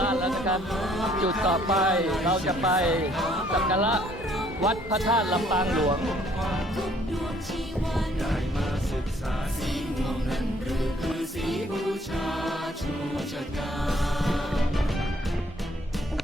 ลาดแล้วนะครับ จุดต่อไปเราจะไปสักการะวัดพระธาตุลำปางหลวงได้มาศึกษาสีม่วงนั้นหรือคือสีบูชาชูชะกา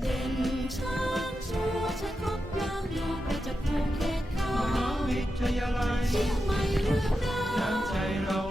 เด่นช้างชัวชะคบยาวอยู่ประจับภูเขตเขามหาวิทยาลัยเชียงใหม่เรื่องราวน้ำใจเรา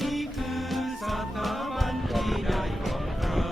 นี้คือสถาบันที่ได้ของเรา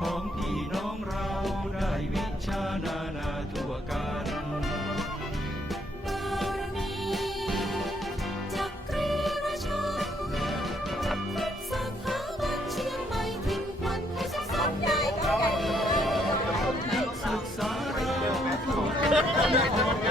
ของพี่น้องเราได้วิชานานาทั่วกันบารมีจักรีราชนสถาบันเชียงใหม่ทิ้งควันให้สุขสันต์ได้กันศึกษาเราทั่วกั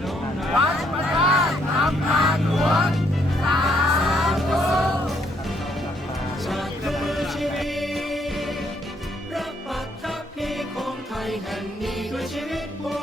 น วัดพระธาตุน้ำทานหลวงสาธุชาติคือชีวิตรักปัตตภีของไทยแห่งนี้ด้วยชีวิตพว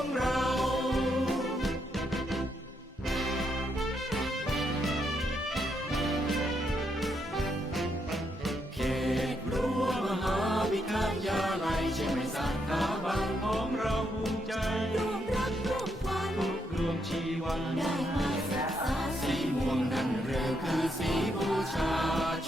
สีบูชา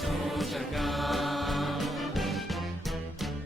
ชูชะกา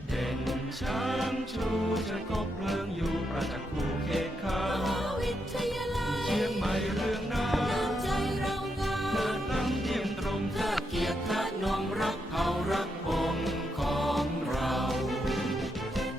เด่นช้างชูจะกบเพลิงอยู่ประจักษ์คู่เขตขามหาวิทยาลัยเชียงใหม่เรื่องน้น้ำใจเรางาำเลิศมล้ำเทียมตรงเทิดเกียรติพระนงรักเผ่ารักองค์ของเรา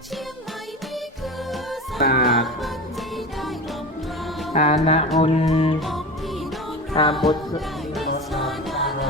เชียงใหม่นี่คือสตาถาบันที่ได้กลมเกล้าทานะอุนของพี่น้องทาเราบุตรได้วิชา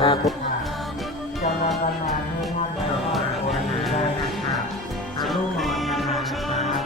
นาทานาบุตรกันจงรักนาณให้ท่านได้วันนี้ได้นะครับอนุโมทนานสา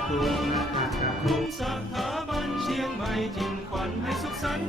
ธุนะครับสถาบันเชียงใหม่จินขวัญให้สุขสันต์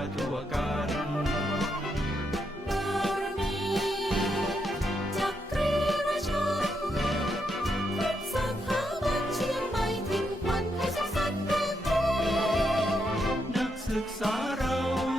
ศึกษาเรา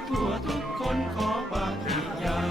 ทั่วทุกคนขอปฏิญาณ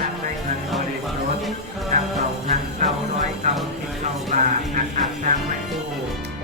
นักในเงินบริสุทธิ์นักเก่านักเก่าร้อยเก่าที่เก่าบานักอับนางไม่คู่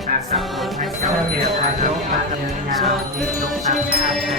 นักสับสนให้เจ้าเกียรติอายุมาเดินยาวที่ลงตามชาติแด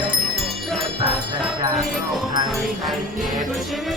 นปราศจากโรคภัยไข้เจ็บ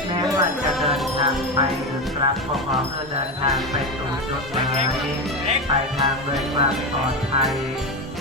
แม้ว่าจะเดินทางไปหรือกลับก็ขอให้เดินทางไปตรงจุดหมายไปทางโดยความปลอดภัย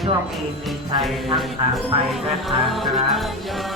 ช่วงอีมีชัยทั้งขาไปและขากลับ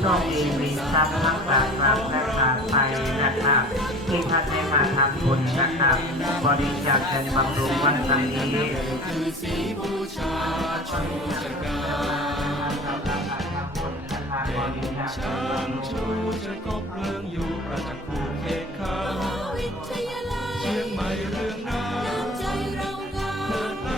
ช่วงอีมีทรัพย์ทั้งขากลับและขาไปนะครับที่ท่านได้มาทำบุญนะครับบริจาคเงินบำรุงวัดนี้คือสีบูชาชูชะกาเด่นช้างชูจะก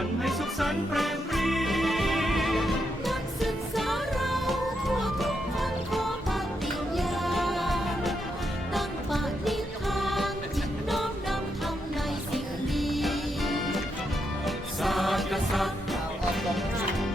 ฝันให้สุขสันต์แปรปรีนักศึกษาเราทั่วทุกคนขอปฏิญาณตั้งปณิธานจิตน้อมนำทำในสิ่งดีศาสตร์กษัตริย์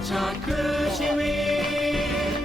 ชาติคือชีวิต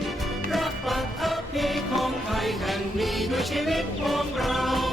รักปัตภีของไทยแห่งนี้ด้วยชีวิตของเรา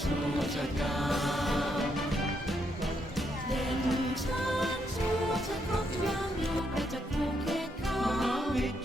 วิ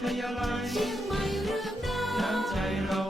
ทยาลัยเชียงใหม่เรื่องนาน้ำใจเรา